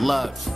Love.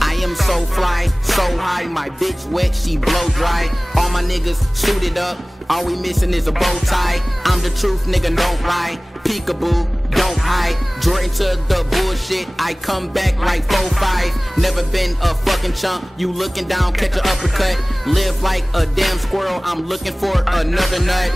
I am so fly, so high, my bitch wet, she blow dry. All my niggas suited up, all we missing is a bow tie. I'm the truth, nigga, don't lie. Peekaboo, don't hide. Jordan to the bullshit, I come back like 4-5. Never been a fucking chump, you looking down, catch a uppercut. Live like a damn squirrel, I'm looking for another nut.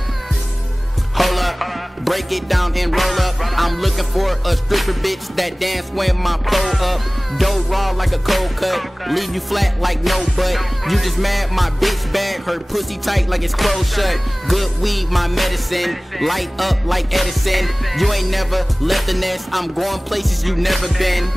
Hold up, break it down and roll up. I'm looking for a stripper bitch that dance when my pole up. Dough raw like a cold cut, leave you flat like no butt. You just mad, my bitch bad, her pussy tight like it's closed shut. Good weed, my medicine, light up like Edison. You ain't never left the nest, I'm going places you never been.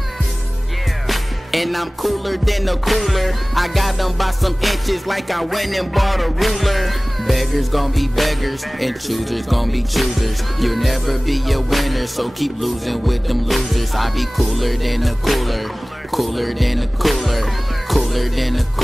And I'm cooler than a cooler. I got them by some inches like I went and bought a ruler. Beggars gon' be beggars and choosers gon' be choosers. You'll never be a winner, so keep losing with them losers. I be cooler than a cooler, cooler than a cooler, cooler than a cooler.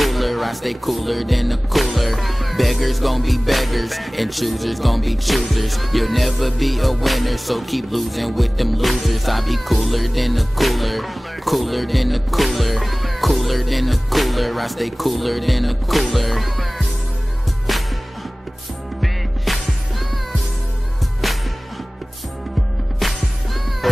I stay cooler than a cooler. Beggars gon' be beggars and choosers gon' be choosers. You'll never be a winner, so keep losing with them losers. I be cooler than a cooler, cooler than a cooler, cooler than a cooler. I stay cooler than a cooler.